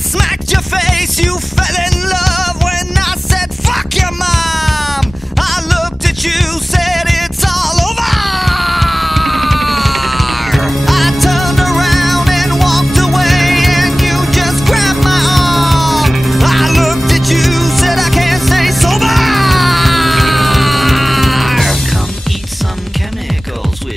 Smacked your face, you fell in love.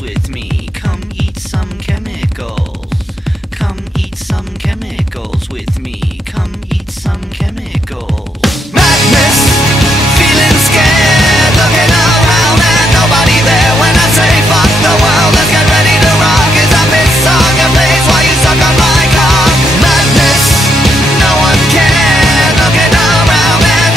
with me.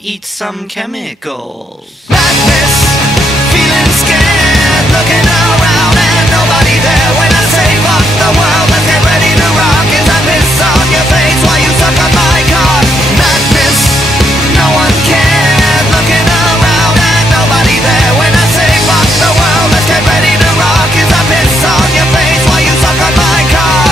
eat some chemicals. Madness!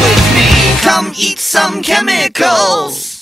with me. Come eat some chemicals.